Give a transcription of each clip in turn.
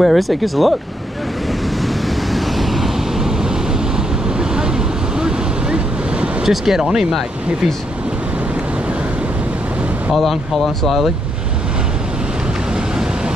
Where is it? Give us a look. Just get on him, mate. If he's... Hold on, hold on slowly.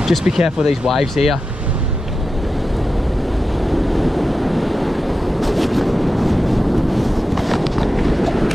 Just be careful of these waves here.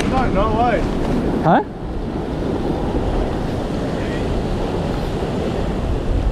No, no way. Huh?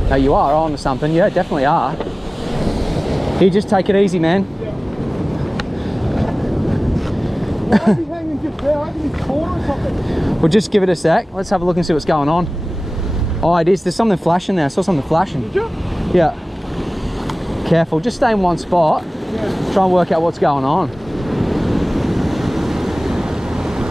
No, you are on to something. Yeah, definitely are. You just take it easy, man. Why is he hanging just there? I think he's caught or something. We'll just give it a sec. Let's have a look and see what's going on. Oh, it is. There's something flashing there. I saw something flashing. Did you? Yeah. Careful. Just stay in one spot. Yeah. Try and work out what's going on.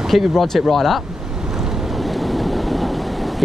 Keep your rod tip right up.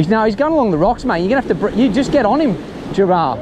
He's now he's going along the rocks, mate. You're gonna have to you just get on him, Gerard.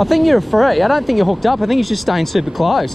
I think you're free. I don't think you're hooked up. I think he's just staying super close.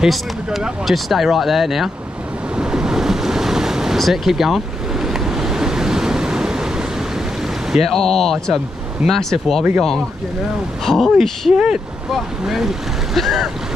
He's I want him to go that way. just stay right there now. Sit, keep going. Yeah, oh, it's a massive wobbegong. Holy shit. Fuck me.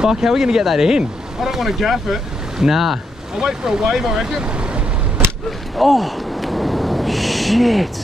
Fuck, how are we gonna get that in? I don't want to gaff it. Nah. I'll wait for a wave, I reckon. Oh, shit.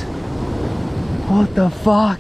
What the fuck?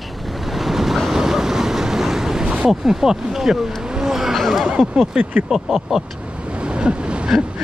Oh my god. Oh my god.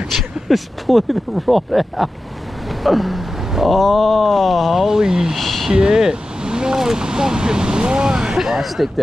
Just blew the rod out. Oh, holy shit. No fucking way. I stick there.